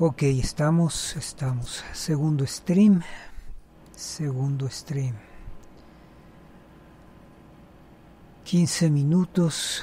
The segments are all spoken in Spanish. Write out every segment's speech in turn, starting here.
Ok, estamos, estamos. Segundo stream. Segundo stream. 15 minutos.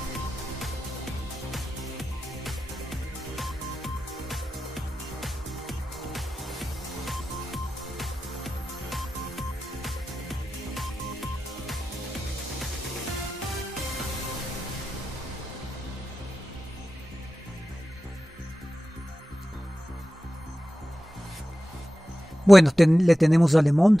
Bueno, le tenemos a Lemón.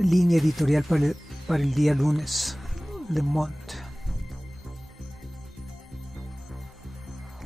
Línea editorial para el, para el día lunes. Le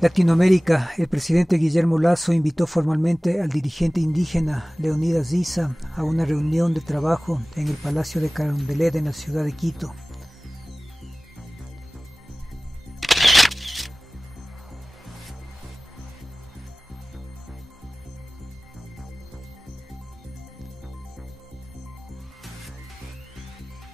Latinoamérica, el presidente Guillermo Lazo invitó formalmente al dirigente indígena Leonidas Issa a una reunión de trabajo en el Palacio de Carondelet en la ciudad de Quito.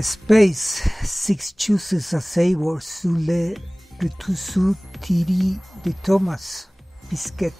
Space, Six Chooses a Sabre sous le retour Thierry de Thomas Pisquet.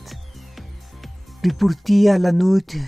Riportia la nuit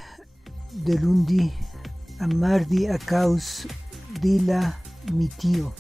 de lundi a mardi a cause de la mitio.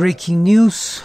Breaking News,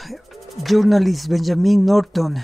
journalist Benjamin Norton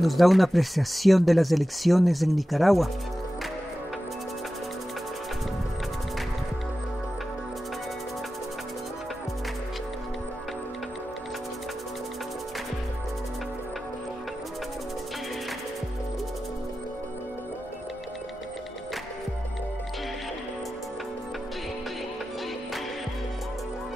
nos da una apreciación de las elecciones en Nicaragua.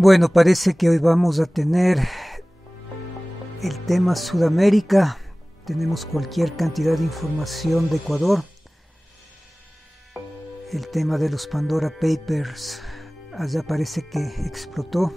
Bueno, parece que hoy vamos a tener el tema Sudamérica. Tenemos cualquier cantidad de información de Ecuador. el tema de los Pandora Papers allá parece que explotó.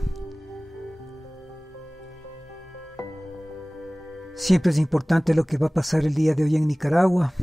Siempre es importante lo que va a pasar el día de hoy en Nicaragua.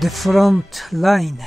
The front line.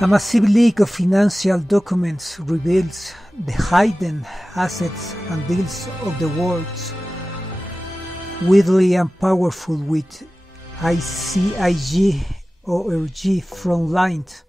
A massive leak of financial documents reveals the hidden assets and deals of the world's widely and powerful with ICIG ORG frontline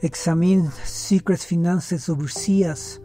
examine secret finances overseas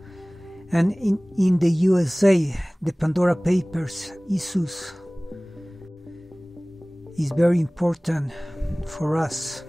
and in, in the USA, the Pandora Papers issues is very important for us.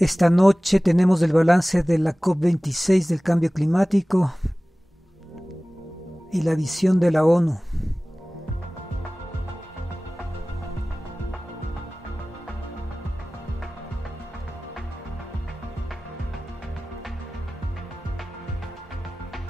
Esta noche tenemos el balance de la COP26 del cambio climático y la visión de la ONU.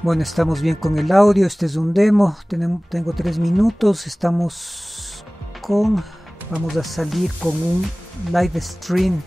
Bueno, estamos bien con el audio. Este es un demo. Tengo, tres minutos. Estamos con. Vamos a salir con un live stream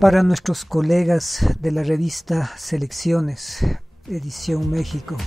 para nuestros colegas de la revista Selecciones, Edición México.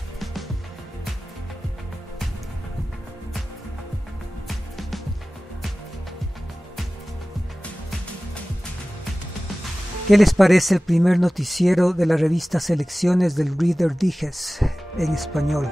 ¿Qué les parece el primer noticiero de la revista Selecciones del Reader Diges en español?